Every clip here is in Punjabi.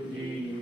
ਜੀ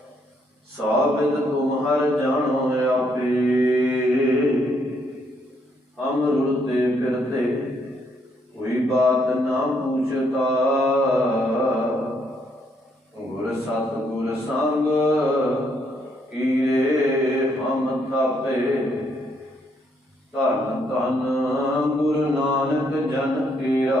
ਜਨ ਕੀਰਾ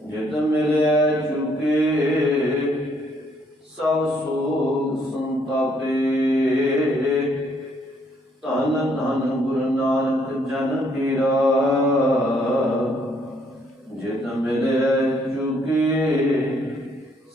ਜਿਤ ਮਿਲਿਆ ਚੁਕੇ, ਸਭ ਸੋਗ ਸੰਤਾਪੇ। ਧੰਨ ਧੰਨ ਗੁਰੂ ਨਾਨਕ ਜਨ ਕੀਰਾ ਜਿਤ ਮਿਲਿਆ ਚੁਕੇ,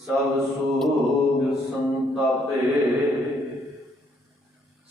ਸਭ ਸੋਗ ਸੰਤਾਪੇ।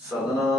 ਸਦਨਾ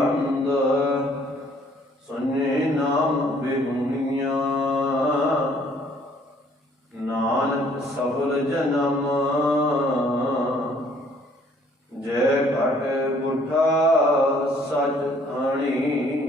ਅੰਧਾਰੀ ਸੁਨੇ ਨਾਮ ਬਿਹੁਨੀਆਂ ਨਾਨਕ ਸਫਲ ਜਨਮ। ਜੈ ਘਟ ਗੁਠਾ ਸਚ ਥਾਣੀ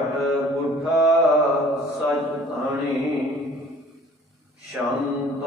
ਘਟ ਗੁਠਾ ਸਚ ਥਾਣੀ ਸ਼ਾਂਤ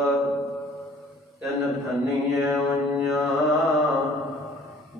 ਤਨ ਥਨੀਐ ਵੰਨਿਆ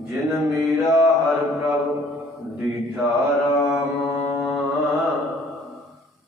ਜਿਨ ਮੇਰਾ ਹਰ ਪ੍ਰਭ ਦੀਠਾ ਰਾਮ,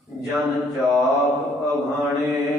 ਜਨ ਚਾਪ ਅਭਾਣੇ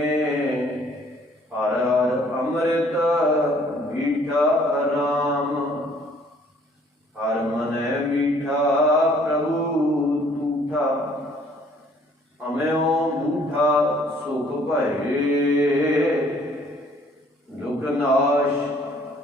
ਅਮਿਓ ਬੂਠਾ ਸੁਖ ਭਏ। ਦੁਖ ਨਾਸ਼,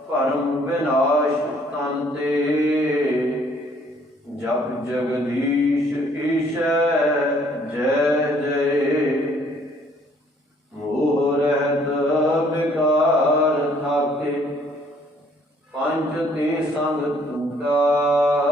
ਭਰਮ ਵਿਨਾਸ਼ ਤਨ ਤੇ। ਜਪ ਜਗਦੀਸ਼ ਈਸ਼ੈ ਜੈ ਜੈ। ਮੋਹ ਰਹਿਤ ਬਿਕਾਰ ਥਾਕੇ, ਪੰਜ ਤੇ ਸੰਗ ਟੂਟਾ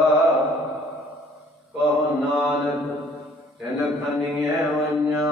ਤਿਨ ਵੰਨਾ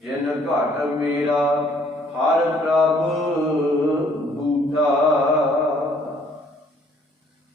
ਜਿਨ ਘਟ ਮੇਰਾ, ਹਰ ਪ੍ਰਭ ਬੂਟਾ।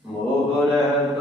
ਮੋਹ ਰਹਿਤ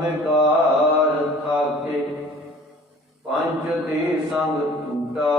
ਬਿਕਾਰ ਥਾਕੇ, ਪੰਜ ਤੇ ਸੰਗ ਟੂਟਾ।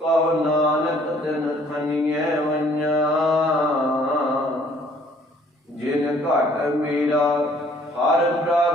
ਕਹੋ ਨਾਨਕ ਤਿਨ ਖਨੀਐ ਵੰਨਾ ਜਿਨ ਘਟ ਮੇਰਾ, ਹਰ ਪ੍ਰਭ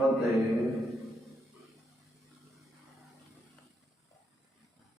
infatti